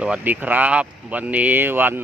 สวัสดีครับ วันนี้วัน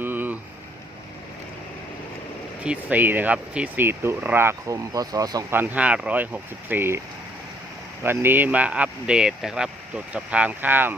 ที่ 4 นะครับ ที่ 4 ตุลาคม พศ 2564 วันนี้มาอัปเดตนะครับ จุดสะพานข้าม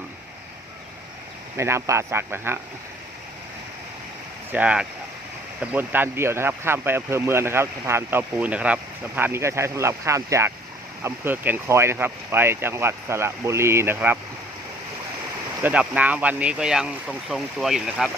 แม่น้ำป่าสักนะฮะจากตำบลตาลเดี่ยวนะครับ ข้ามไปอำเภอเมืองนะครับสะพานเตาปูนนะครับสะพานนี้ก็ใช้สำหรับข้ามจากอำเภอแก่งคอยนะครับ ไปจังหวัดสระบุรีนะครับ ระดับน้ำวันนี้ก็ยังทรงทรงตัวอยู่นะครับ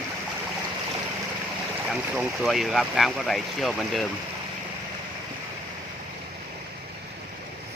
ยังทรงตัวอยู่ครับ น้ำก็ไหลเชี่ยวเหมือนเดิม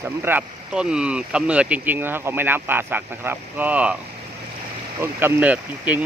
สำหรับต้นกำเนิดจริงๆนะครับของแม่น้ำป่าสักนะครับ ก็ต้นกำเนิดจริง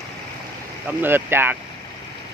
ๆกำเนิดจาก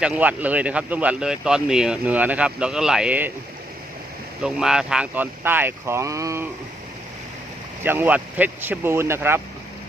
จังหวัดเลยนะครับ จังหวัดเลยตอนเหนือเหนือนะครับ แล้วก็ไหลลงมาทางตอนใต้ของจังหวัดเพชรบูรณ์นะครับ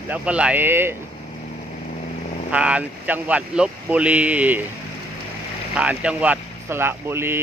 แล้วก็ไหล ผ่านจังหวัดลบบุรี ผ่านจังหวัดสระบุรี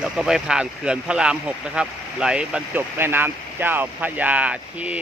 แล้วก็ไปผ่านเขื่อนพระรามหกนะครับ ไหลบรรจบแม่น้ำเจ้าพระยาที่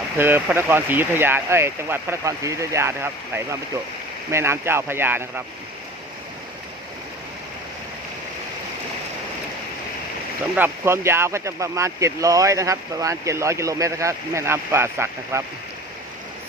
อำเภอพระนครศรีอยุธยา เอ้ย จังหวัดพระนครศรีอยุธยานะครับ ไหลมาบรรจบแม่น้ำเจ้าพระยานะครับ สำหรับความยาวก็จะประมาณ 700 นะครับ ประมาณ 700 กิโลเมตรนะครับ แม่น้ำป่าสักนะครับ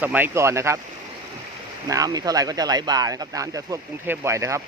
สมัยก่อนนะครับ น้ำมีเท่าไหร่ก็จะไหลบ่านะครับ น้ำจะท่วมกรุงเทพบ่อยนะครับ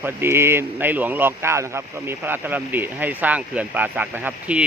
พอดีในหลวงรอเก้านะครับ ก็มีพระราชดำริให้สร้างเขื่อนป่าสักนะครับ ที่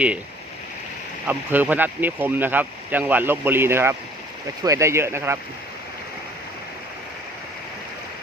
อำเภอพนัสนิคมนะครับ จังหวัดลบบุรีนะครับ ก็ช่วยได้เยอะนะครับ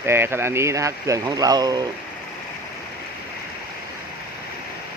แต่ขณะนี้นะครับเขื่อนของเรา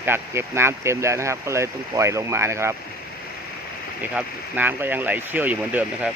กักเก็บน้ำเต็มแล้วนะครับ ก็เลยต้องปล่อยลงมานะครับนี่ครับ น้ำก็ยังไหลเชี่ยวอยู่เหมือนเดิมนะครับ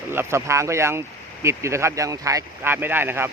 สำหรับสะพานก็ยังปิดอยู่นะครับ ยังใช้การไม่ได้นะครับ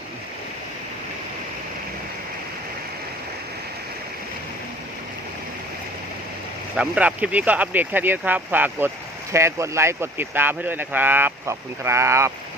สำหรับคลิปนี้ก็อัปเดตแค่นี้ครับ ฝากกดแชร์ กดไลค์ กดติดตามให้ด้วยนะครับ ขอบคุณครับ